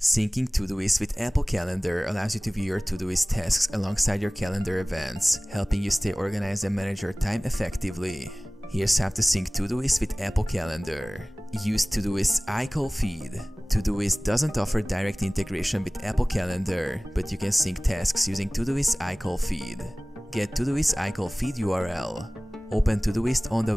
Syncing Todoist with Apple Calendar allows you to view your Todoist tasks alongside your calendar events, helping you stay organized and manage your time effectively. Here's how to sync Todoist with Apple Calendar. Use Todoist's iCal feed. Todoist doesn't offer direct integration with Apple Calendar, but you can sync tasks using Todoist's iCal feed. Get Todoist iCal feed URL. Open Todoist on the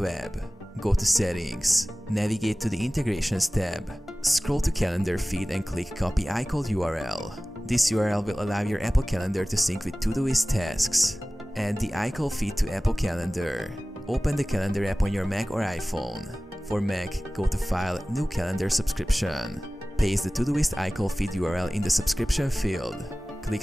web. Go to Settings. Navigate to the Integrations tab. Scroll to Calendar feed and click Copy iCal URL. This URL will allow your Apple Calendar to sync with Todoist tasks. Add the iCal feed to Apple Calendar. Open the Calendar app on your Mac or iPhone. For Mac, go to File, New Calendar Subscription. Paste the Todoist iCal feed URL in the subscription field. Click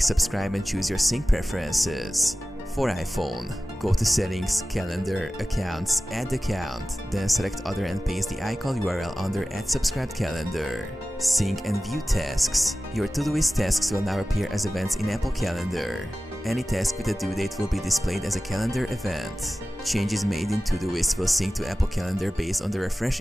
Subscribe and choose your sync preferences. For iPhone, go to Settings, Calendar, Accounts, Add Account, then select Other and paste the iCal URL under Add Subscribed Calendar. Sync and view tasks. Your Todoist tasks will now appear as events in Apple Calendar. Any task with a due date will be displayed as a calendar event. Changes made in Todoist will sync to Apple Calendar based on the refresh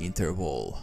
interval.